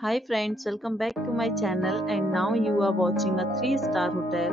Hi friends, welcome back to my channel and now you are watching a 3 star hotel.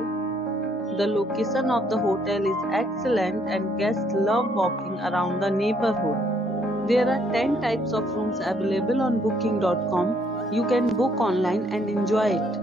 The location of the hotel is excellent and guests love walking around the neighborhood. There are 10 types of rooms available on booking.com. You can book online and enjoy it.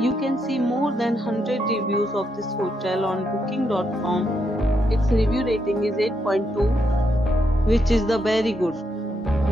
You can see more than 100 reviews of this hotel on booking.com. Its review rating is 8.2 which is the very good.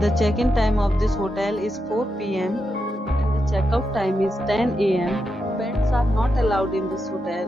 The check-in time of this hotel is 4 p.m. and the check-out time is 10 a.m. Pets are not allowed in this hotel.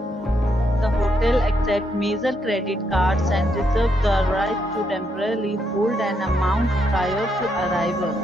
The hotel accepts major credit cards and reserves the right to temporarily hold an amount prior to arrival.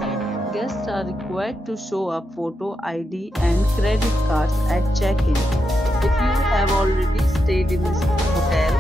Guests are required to show a photo ID and credit cards at check-in. If you have already stayed in this hotel,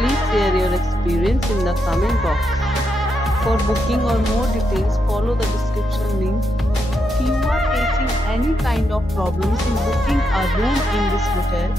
please share your experience in the comment box. For booking or more details, follow the description link. If you are facing any kind of problems in booking a room in this hotel,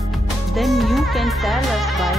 then you can tell us by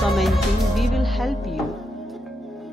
commenting. We will help you.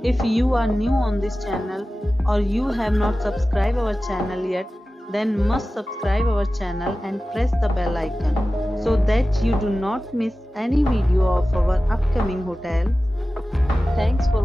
If you are new on this channel or you have not subscribed our channel yet, then must subscribe our channel and press the bell icon so that you do not miss any video of our upcoming hotel.